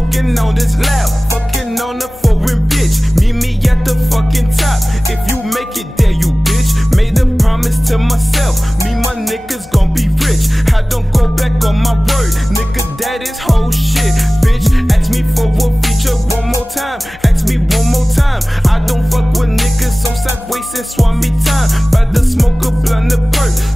smoking on this loud, fucking on a foreign bitch. Meet me at the fucking top. If you make it there, you bitch. Made a promise to myself. Me, my niggas gon' be rich. I don't go back on my word. Nigga, that is whole shit. Bitch, ask me for a feature one more time. Ask me one more time. I don't fuck with niggas, so stop wasting swami time. By the smoke a blunt of perk,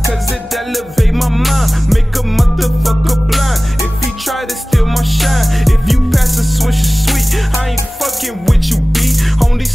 cause it elevate my mind. Make a motherfucker blind. If he try to steal my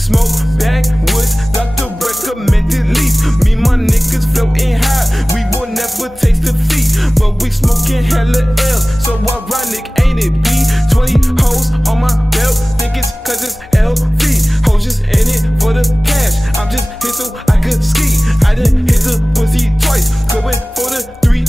smoke backwoods, doctor recommended leaf. Me, my niggas floating high. We will never taste defeat, but we smoking hella L. So ironic, ain't it, B? 20 hoes on my belt, think it's cause it's LV. Hoes just in it for the cash. I'm just here so I could ski. I done hit the pussy twice, going for the three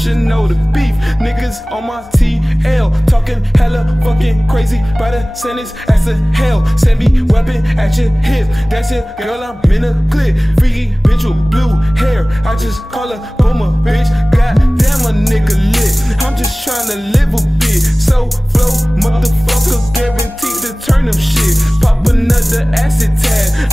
Squashing all the beef. Niggas on my TL, talking hella fucking crazy. By the sentence as a hell. Send me weapon at your hip. That's it, girl, I'm in a clip. Freaky bitch with blue hair. I just call her Bulma, bitch. Goddamn, a nigga lit. I'm just trying to live a bit. So flow, motherfucker, guaranteed to turn them shit. Pop another acid.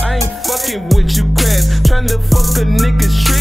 I ain't fucking with you, crass. Trying to fuck a nigga shit.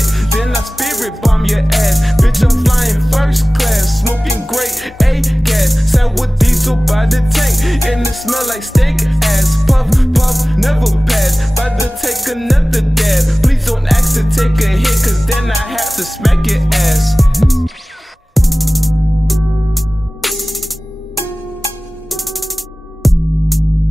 by the tank, and it smell like steak ass. Puff, puff, never pass. By the take another dab. Please don't ask to take a hit, cause then I have to smack your ass.